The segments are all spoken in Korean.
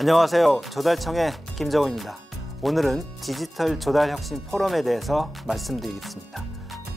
안녕하세요. 조달청의 김정우입니다. 오늘은 디지털 조달 혁신 포럼에 대해서 말씀드리겠습니다.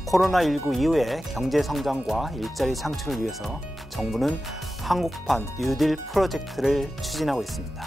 코로나19 이후의 경제 성장과 일자리 창출을 위해서 정부는 한국판 뉴딜 프로젝트를 추진하고 있습니다.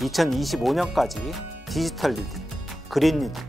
2025년까지 디지털 뉴딜, 그린 뉴딜,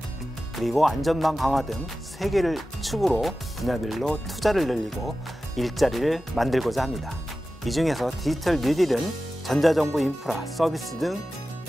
그리고 안전망 강화 등 세 개를 축으로 분야별로 투자를 늘리고 일자리를 만들고자 합니다. 이 중에서 디지털 뉴딜은 전자정부 인프라, 서비스 등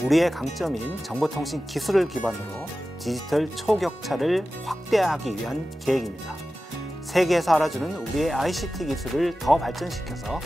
우리의 강점인 정보통신 기술을 기반으로 디지털 초격차를 확대하기 위한 계획입니다. 세계에서 알아주는 우리의 ICT 기술을 더 발전시켜서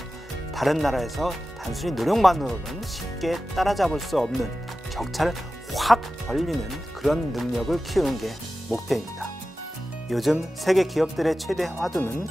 다른 나라에서 단순히 노력만으로는 쉽게 따라잡을 수 없는 격차를 확 벌리는 그런 능력을 키우는 게 목표입니다. 요즘 세계 기업들의 최대 화두는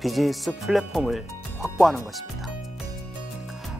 비즈니스 플랫폼을 확보하는 것입니다.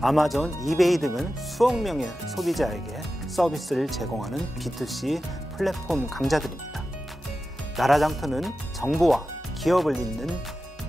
아마존, 이베이 등은 수억 명의 소비자에게 서비스를 제공하는 B2C 플랫폼 강자들입니다. 나라장터는 정부와 기업을 잇는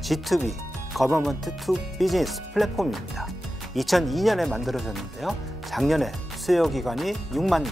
G2B, Government to Business 플랫폼입니다. 2002년에 만들어졌는데요. 작년에 수요기관이 6만 개,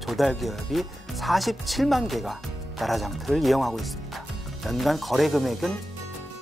조달기업이 47만 개가 나라장터를 이용하고 있습니다. 연간 거래 금액은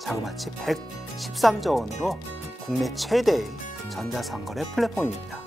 자그마치 113조 원으로 국내 최대의 전자상거래 플랫폼입니다.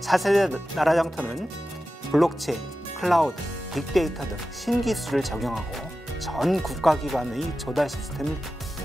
차세대 나라장터는 블록체인, 클라우드, 빅데이터 등 신기술을 적용하고 전 국가기관의 조달 시스템을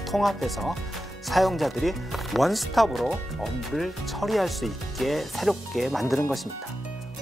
통합해서 사용자들이 원스톱으로 업무를 처리할 수 있게 새롭게 만드는 것입니다.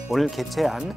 오늘 개최한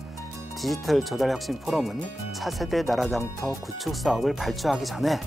디지털 조달 혁신 포럼은 차세대 나라장터 구축 사업을 발주하기 전에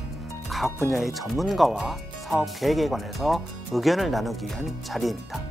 각 분야의 전문가와 사업 계획에 관해서 의견을 나누기 위한 자리입니다.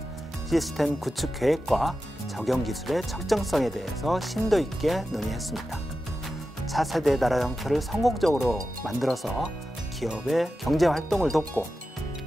시스템 구축 계획과 적용 기술의 적정성에 대해서 심도 있게 논의했습니다. 차세대 나라장터를 성공적으로 만들어서 기업의 경제 활동을 돕고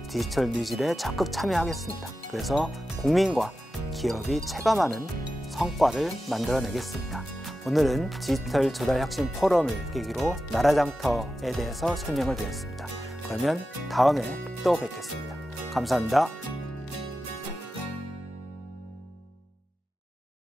디지털 뉴질에 적극 참여하겠습니다. 그래서 국민과 기업이 체감하는 성과를 만들어내겠습니다. 오늘은 디지털 조달 혁신 포럼을 계기로 나라장터에 대해서 설명을 드렸습니다. 그러면 다음에 또 뵙겠습니다. 감사합니다.